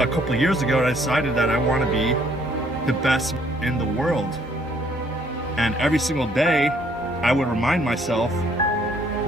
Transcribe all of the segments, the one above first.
A couple years ago, I decided that I want to be the best in the world. And every single day, I would remind myself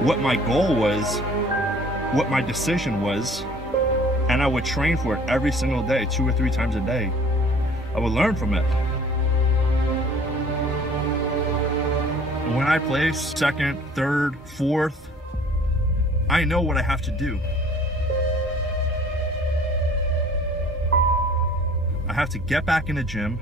what my goal was, what my decision was, and I would train for it every single day, two or three times a day. I would learn from it. I place second, third, fourth, I know what I have to do. I have to get back in the gym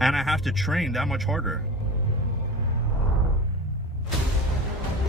and I have to train that much harder.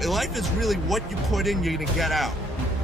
Life is really what you put in, you're gonna get out.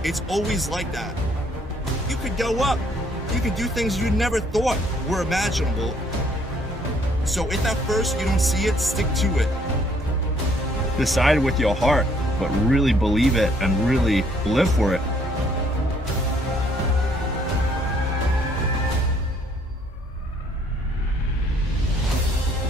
It's always like that. You could go up, you could do things you never thought were imaginable. So if at first you don't see it, stick to it. Decide with your heart, but really believe it and really live for it.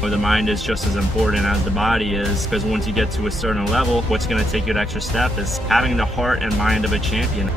The mind is just as important as the body is because once you get to a certain level, what's going to take you an extra step is having the heart and mind of a champion.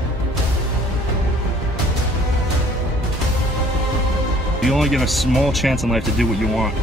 You only get a small chance in life to do what you want.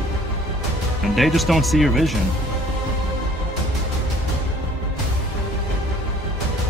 And they just don't see your vision.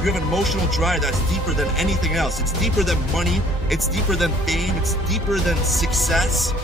You have an emotional drive that's deeper than anything else. It's deeper than money, it's deeper than fame, it's deeper than success.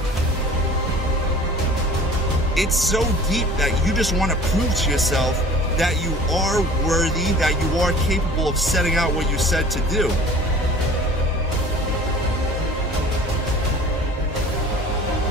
It's so deep that you just want to prove to yourself that you are worthy, that you are capable of setting out what you said to do.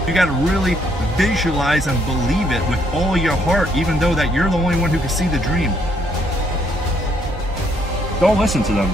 You got to really visualize and believe it with all your heart, even though that you're the only one who can see the dream. Don't listen to them.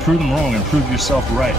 Prove them wrong and prove yourself right.